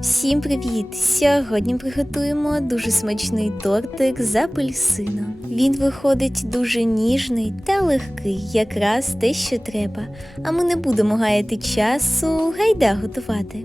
Всім привіт! Сьогодні приготуємо дуже смачний тортик з апельсином. Він виходить дуже ніжний та легкий, якраз те, що треба. А ми не будемо гаяти часу, гайда готувати.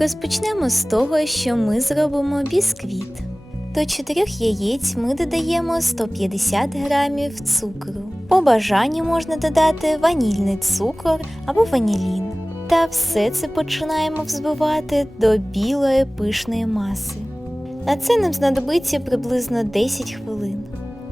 Розпочнемо з того, що ми зробимо бісквіт. До 4 яєць ми додаємо 150 грамів цукру. По бажанню можна додати ванільний цукор або ванілін. Та все це починаємо взбивати до білої пишної маси. На це нам знадобиться приблизно 10 хвилин.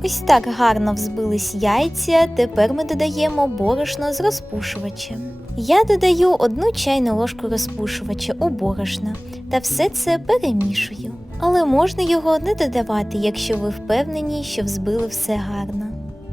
Ось так гарно взбились яйця, тепер ми додаємо борошно з розпушувачем. Я додаю одну чайну ложку розпушувача у борошно та все це перемішую. Але можна його не додавати, якщо ви впевнені, що взбили все гарно.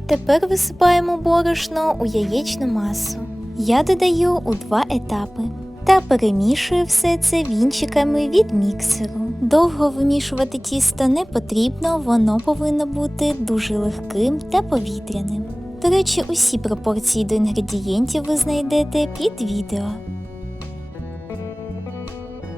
Тепер висипаємо борошно у яєчну масу. Я додаю у два етапи та перемішую все це вінчиками від міксеру. Довго вимішувати тісто не потрібно, воно повинно бути дуже легким та повітряним. До речі, усі пропорції до інгредієнтів ви знайдете під відео.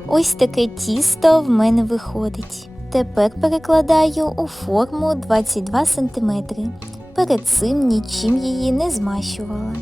Ось таке тісто в мене виходить. Тепер перекладаю у форму 22 см. Перед цим нічим її не змащувала.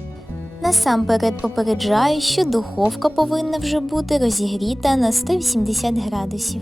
Насамперед попереджаю, що духовка повинна вже бути розігріта на 180 градусів.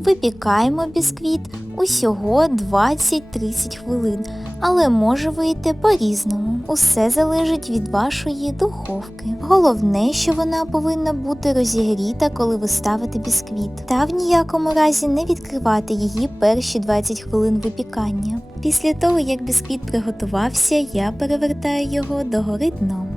Випікаємо бісквіт усього 20-30 хвилин, але може вийти по-різному. Усе залежить від вашої духовки. Головне, що вона повинна бути розігріта, коли ви ставите бісквіт, та в ніякому разі не відкривати її перші 20 хвилин випікання. Після того, як бісквіт приготувався, я перевертаю його догори дном.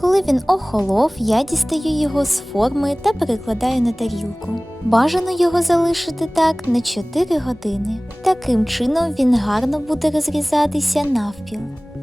Коли він охолов, я дістаю його з форми та перекладаю на тарілку. Бажано його залишити так на 4 години. Таким чином він гарно буде розрізатися навпіл.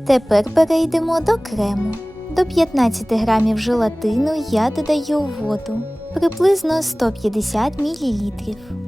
Тепер перейдемо до крему. До 15 грамів желатину я додаю воду, приблизно 150 мл.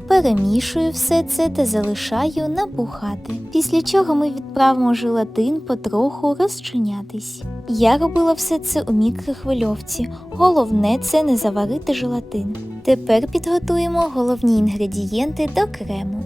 Перемішую все це та залишаю набухати, після чого ми відправимо желатин потроху розчинятись. Я робила все це у мікрохвильовці, головне це не заварити желатин. Тепер підготуємо головні інгредієнти до крему.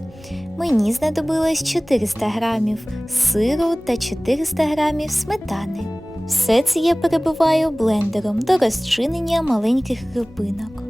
Мені знадобилось 400 грамів сиру та 400 грамів сметани. Все це я перебиваю блендером до розчинення маленьких крупинок.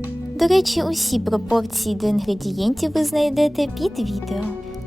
До речі, усі пропорції до інгредієнтів ви знайдете під відео.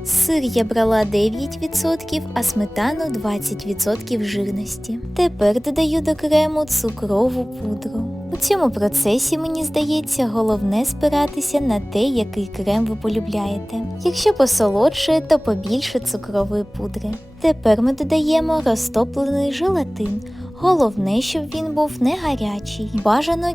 Сир я брала 9%, а сметану 20% жирності. Тепер додаю до крему цукрову пудру. У цьому процесі, мені здається, головне спиратися на те, який крем ви полюбляєте. Якщо посолодше, то побільше цукрової пудри. Тепер ми додаємо розтоплений желатин. Головне, щоб він був не гарячий, бажано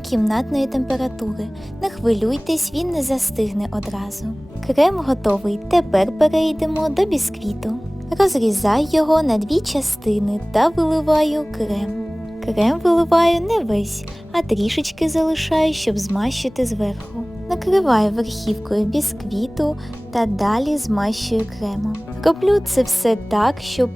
кімнатної температури. Не хвилюйтесь, він не застигне одразу. Крем готовий. Тепер перейдемо до бісквіту. Розрізаю його на дві частини та виливаю крем. Крем виливаю не весь, а трішечки залишаю, щоб змащити зверху. Накриваю верхівкою бісквіту та далі змащую кремом. Роблю це все так, щоб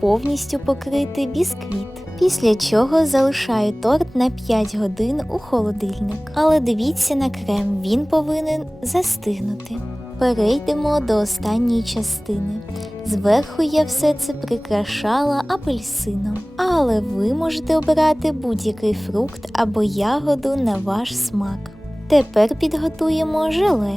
повністю покрити бісквіт. Після чого залишаю торт на 5 годин у холодильник. Але дивіться на крем, він повинен застигнути. Перейдемо до останньої частини. Зверху я все це прикрашала апельсином, але ви можете обирати будь-який фрукт або ягоду на ваш смак. Тепер підготуємо желе.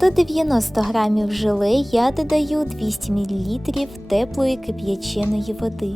До 90 грамів желе я додаю 200 мл теплої кип'яченої води.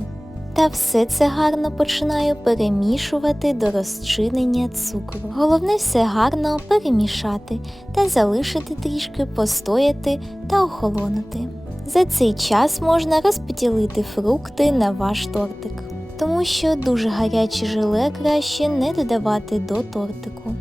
Та все це гарно починаю перемішувати до розчинення цукру. Головне все гарно перемішати та залишити трішки постояти та охолонути. За цей час можна розподілити фрукти на ваш тортик, тому що дуже гаряче желе краще не додавати до тортику.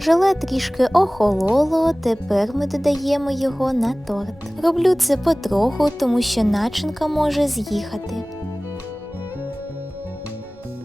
Желе трішки охололо, тепер ми додаємо його на торт. Роблю це потроху, тому що начинка може з'їхати.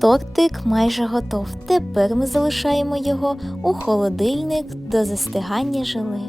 Тортик майже готов. Тепер ми залишаємо його у холодильник до застигання желе.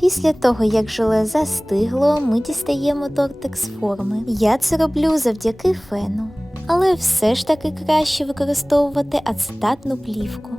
Після того, як желе застигло, ми дістаємо тортик з форми. Я це роблю завдяки фену. Але все ж таки краще використовувати ацетатну плівку.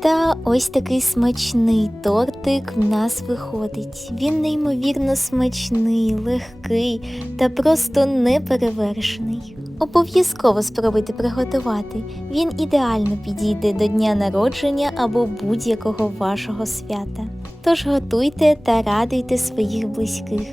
Та ось такий смачний тортик в нас виходить. Він неймовірно смачний, легкий та просто неперевершений. Обов'язково спробуйте приготувати. Він ідеально підійде до дня народження або будь-якого вашого свята. Тож готуйте та радуйте своїх близьких.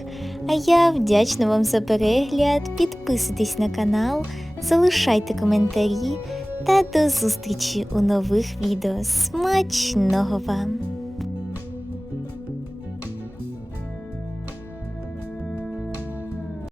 А я вдячна вам за перегляд. Підписуйтесь на канал, залишайте коментарі та до зустрічі у нових відео. Смачного вам!